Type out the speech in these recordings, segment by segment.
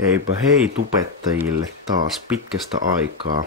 Heipä hei tupettajille taas pitkästä aikaa.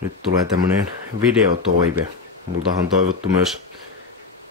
Nyt tulee tämmönen videotoive. Multahan on toivottu myös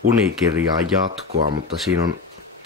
unikirjaa jatkoa, mutta siinä on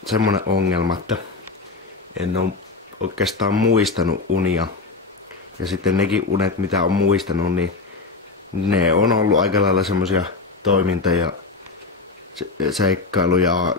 semmonen ongelma, että en ole oikeastaan muistanut unia. Ja sitten nekin unet, mitä on muistanut, niin ne on ollut aika lailla semmosia toiminta- ja seikkailuja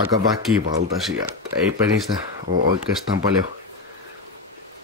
aika väkivaltaisia. Että eipä niistä ole oikeastaan paljon,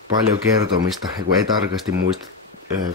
paljon kertomista. Ja kun ei tarkasti muista ö,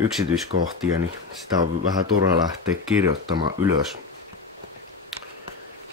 yksityiskohtia, niin sitä on vähän turha lähteä kirjoittamaan ylös.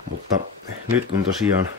Mutta nyt on tosiaan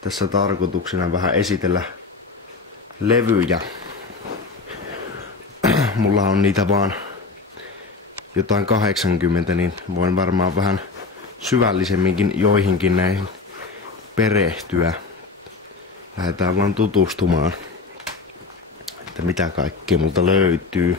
tässä tarkoituksena vähän esitellä levyjä. Mulla on niitä vaan jotain 80, niin voin varmaan vähän syvällisemminkin joihinkin näihin perehtyä. Lähdetään vaan tutustumaan, että mitä kaikkea multa löytyy.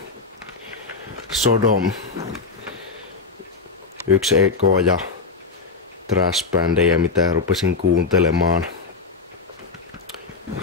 Sodom, yksi eko ja trash mitä rupesin kuuntelemaan.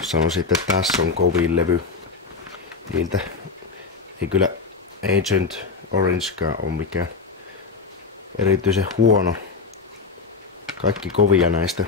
Sanoisin, että tässä on kovin levy. Niiltä ei kyllä Agent Orangekaan ole mikään erityisen huono kaikki kovia näistä.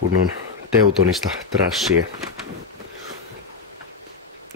Kun on Teutonista trashia.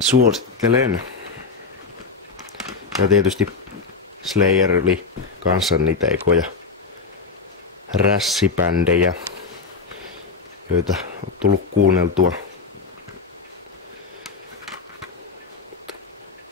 Suosittelen. Ja tietysti Slayer oli kanssa niitä ekoja rässipändejä, joita on tullut kuunneltua.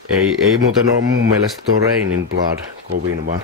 Ei, ei muuten ole mun mielestä tuo Rainin Blood kovin, vaan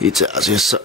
itse asiassa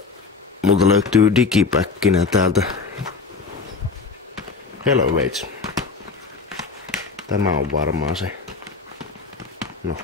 multa löytyy digipäkkinä täältä. Hello Waits. Tämä on varmaan se. No.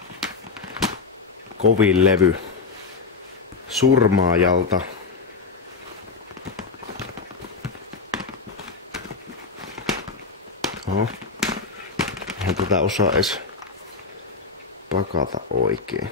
Kovin levy. Surmaajalta. Oho. Eihän tätä osaa edes pakata oikein.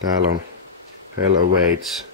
Täällä on Hell Awaits,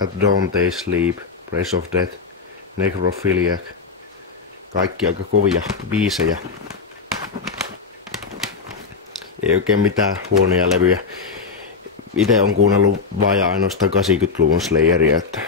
At Dawn They Sleep, Praise of Death, Necrophiliac. Kaikki aika kovia biisejä. Ei oikein mitään huonoja levyjä. Itse on kuunnellut vain ainoastaan 80-luvun Slayeria, että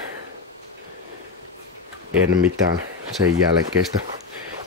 en mitään sen jälkeistä.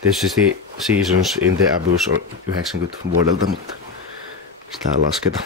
Tietysti Seasons in the Abyss on 90 vuodelta, mutta sitä ei lasketa.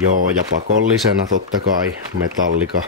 Joo, ja pakollisena totta kai Metallika.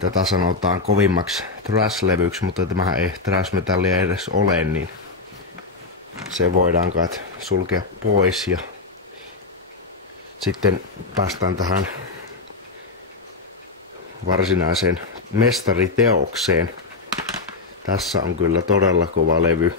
Tätä sanotaan kovimmaksi thrash-levyksi, mutta tämähän ei thrash-metallia edes ole, niin se voidaan kai sulkea pois ja sitten päästään tähän varsinaiseen mestariteokseen. Tässä on kyllä todella kova levy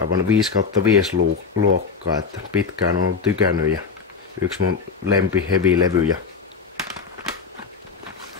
aivan 5 kautta 5 luokkaa, että pitkään on tykännyt ja yksi mun lempi levyjä.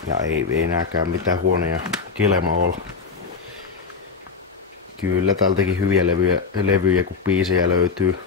Ja ei, ei nääkään mitään huonoja kilema olla. Kyllä tältäkin hyviä levyjä, levyjä kun biisejä löytyy.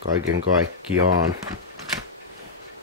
Kaiken kaikkiaan.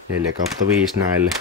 4 kautta 5 näille.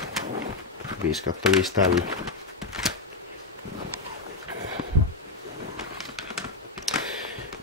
5 kautta 5 tälle.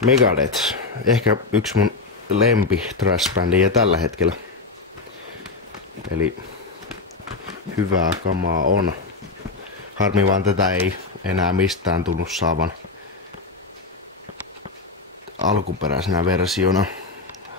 Megadeth. Ehkä yksi mun lempi trash ja tällä hetkellä. Eli hyvää kamaa on. Harmi vaan tätä ei enää mistään tunnu saavan alkuperäisenä versiona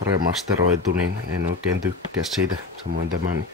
remasteroitu, niin en oikein tykkää siitä. Samoin tämän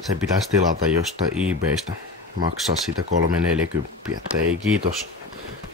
se pitäisi tilata jostain eBaystä. Maksaa siitä 340, että ei kiitos.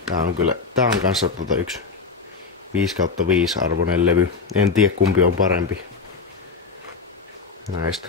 Tää on kyllä, tää on kanssa tota yksi 5 kautta 5 arvoinen levy. En tiedä kumpi on parempi näistä.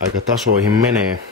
Aika tasoihin menee.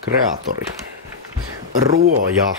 Kreatori. Ruoja.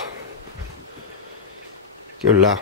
Kyllä,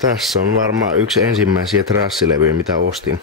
Tässä on varmaan yksi ensimmäisiä trassilevyjä, mitä ostin.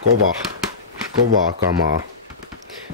Kova, kovaa kamaa.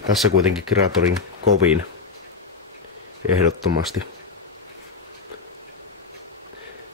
Tässä kuitenkin kreatorin kovin. Ehdottomasti.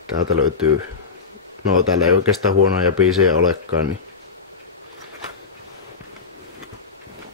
Täältä löytyy... No täällä ei oikeastaan huonoja biisejä olekaan, niin...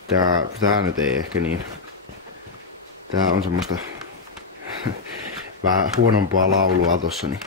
Tää, tää nyt ei ehkä niin. Tää on semmoista vähän huonompaa laulua tossa, niin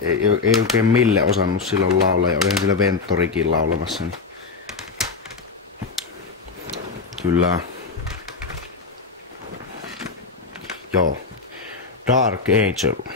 ei, ei oikein mille osannut silloin laulaa ja olihan sillä Ventorikin laulamassa. Niin. Kyllä. Joo. Dark Angel.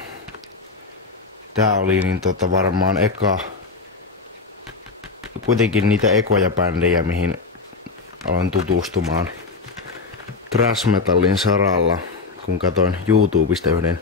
Tää oli niin tota varmaan eka, kuitenkin niitä ekoja bändejä, mihin aloin tutustumaan thrash metallin saralla, kun katoin YouTubesta yhden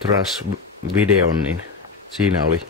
thrash-videon, niin siinä oli,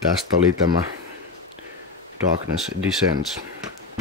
tästä oli tämä Darkness Descends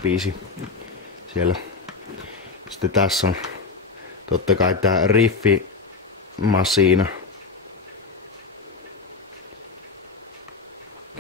biisi siellä. Sitten tässä on totta kai tää riffi masiina.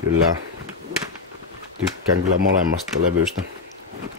Kyllä. Tykkään kyllä molemmasta levystä.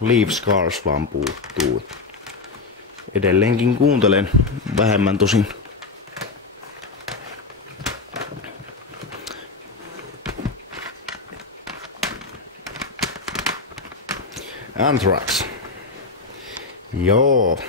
Leave Scars vaan puuttuu. Edelleenkin kuuntelen vähemmän tosin. Anthrax. Joo.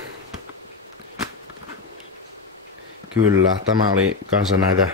Kyllä, tämä oli kanssa näitä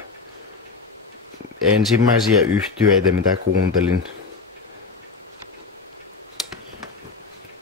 ensimmäisiä yhtyeitä, mitä kuuntelin.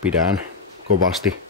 Pidän kovasti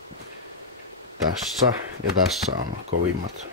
tässä ja tässä on kovimmat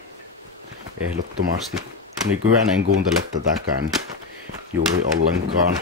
ehdottomasti. Nykyään en kuuntele tätäkään juuri ollenkaan.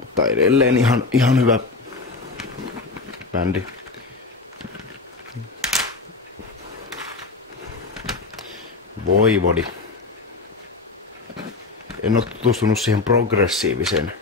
Mutta edelleen ihan, ihan hyvä bändi. Voivodi. En ole tutustunut siihen progressiiviseen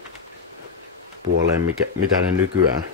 puoleen, mikä, mitä ne nykyään,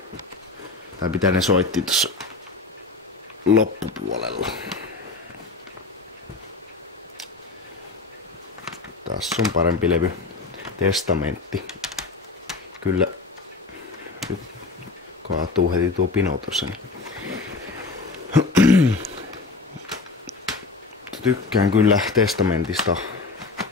tai mitä ne soitti tuossa loppupuolella. Tässä on parempi levy. Testamentti. Kyllä. Kaatuu heti tuo pino tossa. Niin. Tykkään kyllä testamentista.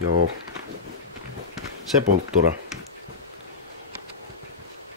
Joo. Sepultura.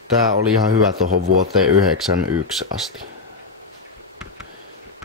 Tää oli ihan hyvä tuohon vuoteen 91 asti.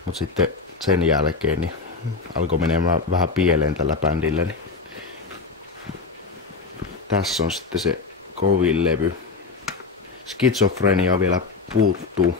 Mut sitten sen jälkeen niin alkoi menemään vähän pieleen tällä bändillä. Niin tässä on sitten se kovin levy. Skitsofrenia vielä puuttuu.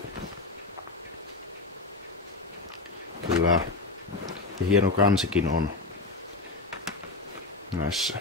Kyllä. Ja hieno kansikin on näissä.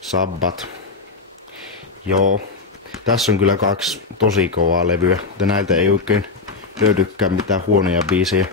Sabbat. Joo. Tässä on kyllä kaksi tosi kovaa levyä. Mutta näiltä ei oikein löydykään mitään huonoja biisejä.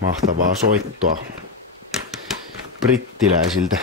Mahtavaa soittoa brittiläisiltä.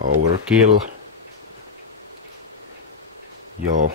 Overkill. Joo.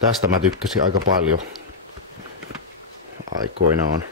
Tästä mä tykkäsin aika paljon aikoinaan.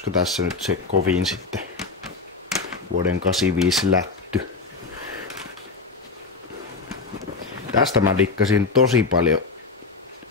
Koska tässä nyt se kovin sitten vuoden 85 lätty. Tästä mä dikkasin tosi paljon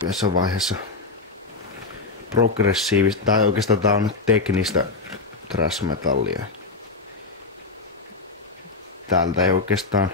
yhdessä vaiheessa progressiivista, tai oikeastaan tää on teknistä thrash metallia. Täältä ei oikeastaan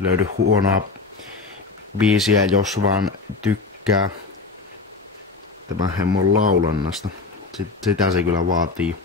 löydy huonoa biisiä, jos vaan tykkää tämän hemmon laulannasta. Sitä se kyllä vaatii.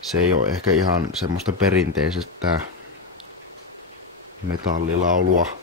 Se ei ole ehkä ihan semmoista perinteisestä metallilaulua.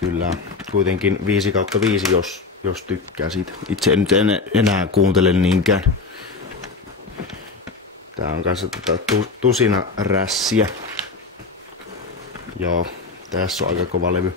Kyllä, kuitenkin 5 kautta 5, jos, jos tykkää siitä. Itse en nyt en, enää kuuntele niinkään. Tää on kanssa tota tusina rässiä. Joo, tässä on aika kova levy.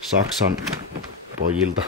Saksan pojilta.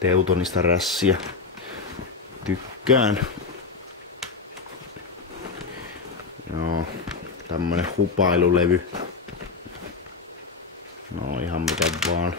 Teutonista rässiä. Tykkään. Joo, tämmönen hupailulevy. No ihan mitä vaan.